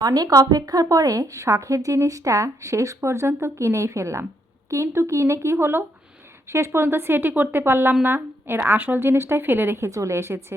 অনেক অপেক্ষার পরে শখের জিনিসটা শেষ পর্যন্ত কিনেই ফেললাম। কিন্তু কিনে কি হলো? শেষ পর্যন্ত সেটই করতে পারলাম না। এর আসল জিনিসটাই ফেলে রেখে চলে এসেছে।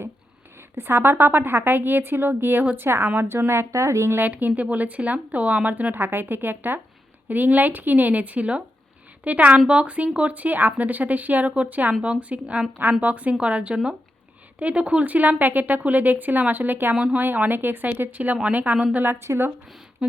তো সাবার পাপা ঢাকায় গিয়েছিল, গিয়ে হচ্ছে আমার জন্য একটা রিং লাইট কিনতে বলেছিলাম। তো আমার জন্য ঢাকায় থেকে একটা রিং লাইট কিনে এনেছিল। তো এটা আনবক্সিং করছি, আপনাদের সাথে শেয়ারও করছি আনবক্সিং আনবক্সিং করার জন্য। তো এই তো খুলছিলাম, প্যাকেটটা খুলে দেখছিলাম আসলে কেমন হয়। অনেক এক্সাইটেড ছিলাম, অনেক আনন্দ লাগছিল।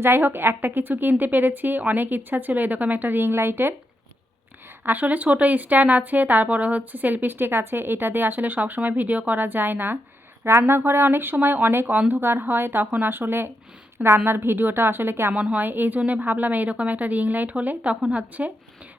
যাই হোক, একটা কিছু কিনতে পেরেছি, অনেক ইচ্ছা ছিল এরকম একটা রিং লাইটের আসলে ছোট স্ট্যান্ড আছে, তারপরে হচ্ছে সেলফি স্টিক আছে, এটা দিয়ে আসলে সব সময় ভিডিও করা যায় না। রান্নাঘরে অনেক সময় অনেক অন্ধকার হয়, তখন আসলে রান্নার ভিডিওটা আসলে কেমন হয়? এই জন্যে ভাবলাম এইরকম একটা রিং লাইট হলে তখন হচ্ছে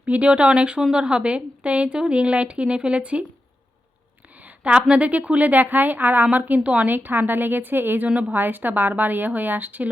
ভিডিওটা অনেক সুন্দর হবে। তো এই তো রিং লাইট কিনে ফেলেছি। তা আপনাদেরকে খুলে দেখাই, আর আমার কিন্তু অনেক ঠান্ডা লেগেছে, এই জন্য ভয়েসটা বারবার ইয়ে হয়ে আসছিল।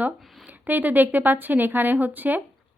তো এই তো দেখতে পাচ্ছেন, এখানে হচ্ছে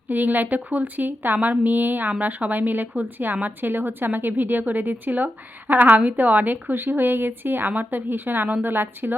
রিং লাইটটা খুলছি, তা আমার মেয়ে, আমরা সবাই মিলে খুলছি, আমার ছেলে হচ্ছে আমাকে ভিডিও করে দিচ্ছিল, আর আমি তো অনেক খুশি হয়ে গেছি, আমার তো ভীষণ আনন্দ লাগছিল।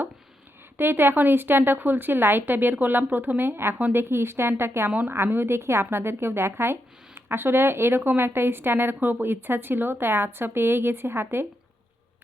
তো এই তো এখন স্ট্যান্ডটা খুলছি, লাইটটা বের করলাম প্রথমে, এখন দেখি স্ট্যান্ডটা কেমন, আমিও দেখি, আপনাদেরকেও দেখাই। আসলে এরকম একটা স্ট্যান্ডের খুব ইচ্ছা ছিল, তাই আচ্ছা পেয়ে গেছি হাতে।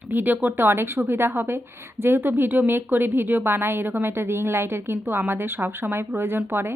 ভিডিও করতে অনেক সুবিধা হবে। যেহেতু ভিডিও মেক করে, ভিডিও বানাই, এরকম একটা রিং লাইটের কিন্তু আমাদের সব সময় প্রয়োজন পড়ে।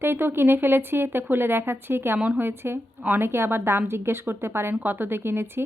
তাই তো কিনে ফেলেছি, তো খুলে দেখাচ্ছি কেমন হয়েছে। অনেকে আবার দাম জিজ্ঞেস করতে পারেন, কততে কিনেছি?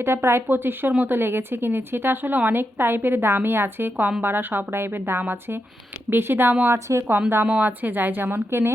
এটা প্রায় পঁচিশশোর মতো লেগেছে কিনেছি। এটা আসলে অনেক টাইপের দামই আছে, কম বাড়া সব টাইপের দাম আছে। বেশি দামও আছে, কম দামও আছে, যাই যেমন কেনে।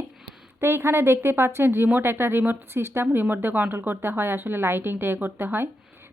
তো এইখানে দেখতে পাচ্ছেন রিমোট একটা রিমোট সিস্টেম রিমোট দিয়ে কন্ট্রোল করতে হয়, আসলে লাইটিংটা এ করতে হয়।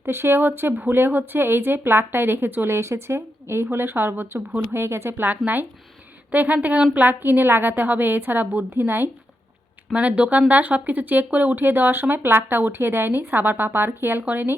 তো সে হচ্ছে ভুলে হচ্ছে এই যে প্লাগটাই রেখে চলে এসেছে। এই হলে সর্বোচ্চ ভুল হয়ে গেছে প্লাগ নাই। তো এখান থেকে এখন প্লাগ কিনে লাগাতে হবে, এছাড়া বুদ্ধি নাই। মানে দোকানদার সব কিছু চেক করে উঠিয়ে দেওয়ার সময় প্লাগটা উঠিয়ে দেয়নি, সাবার পাপা আর খেয়াল করেনি।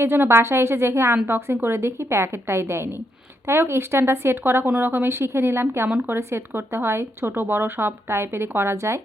এই জন্য বাসায় এসে দেখে আনবক্সিং করে দেখি প্যাকেটটাই দেয়নি। তাই হোক স্ট্যান্ডটা সেট করা কোনো রকমে শিখে নিলাম, কেমন করে সেট করতে হয়, ছোট, বড় সব টাইপেরই করা যায়।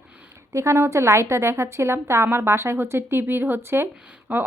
তো এখানে হচ্ছে লাইটটা দেখাচ্ছিলাম। তা আমার বাসায় হচ্ছে টিভির হচ্ছে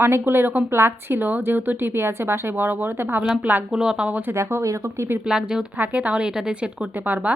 অনেকগুলো এরকম প্লাগ ছিল, যেহেতু টিভি আছে বাসায় বড় বড় তো ভাবলাম প্লাগগুলো বাবা বলছে, দেখো, এরকম টিভির প্লাগ যেহেতু থাকে, তাহলে এটা দিয়ে সেট করতে পারবা।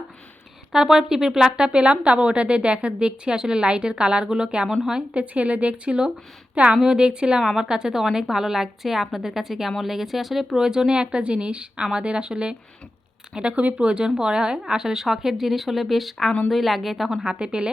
তারপরে টিভির প্লাগটা পেলাম, তারপর ওটা দিয়ে দেখা, দেখছি আসলে লাইটের কালারগুলো কেমন হয়। তো ছেলে দেখছিল, তো আমিও দেখছিলাম, আমার কাছে তো অনেক ভালো লাগছে, আপনাদের কাছে কেমন লেগেছে? আসলে প্রয়োজনে একটা জিনিস, আমাদের আসলে এটা খুবই প্রয়োজন পড়ে হয়। আসলে শখের জিনিস হলে বেশ আনন্দই লাগে তখন হাতে পেলে।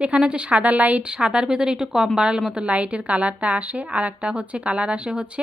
তো এখানে হচ্ছে সাদা লাইট সাদার ভেতরে একটু কম বাড়ার মতো লাইটের কালারটা আসে। আর একটা হচ্ছে কালার আসে হচ্ছে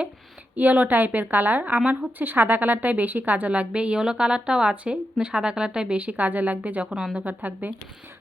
ইয়েলো টাইপের কালার আমার হচ্ছে সাদা কালারটাই বেশি কাজে লাগবে। ইয়েলো কালারটাও আছে, কিন্তু সাদা কালারটাই বেশি কাজে লাগবে যখন অন্ধকার থাকবে।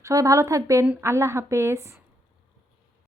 সবাই ভালো থাকবেন। আল্লাহ হাফেজ।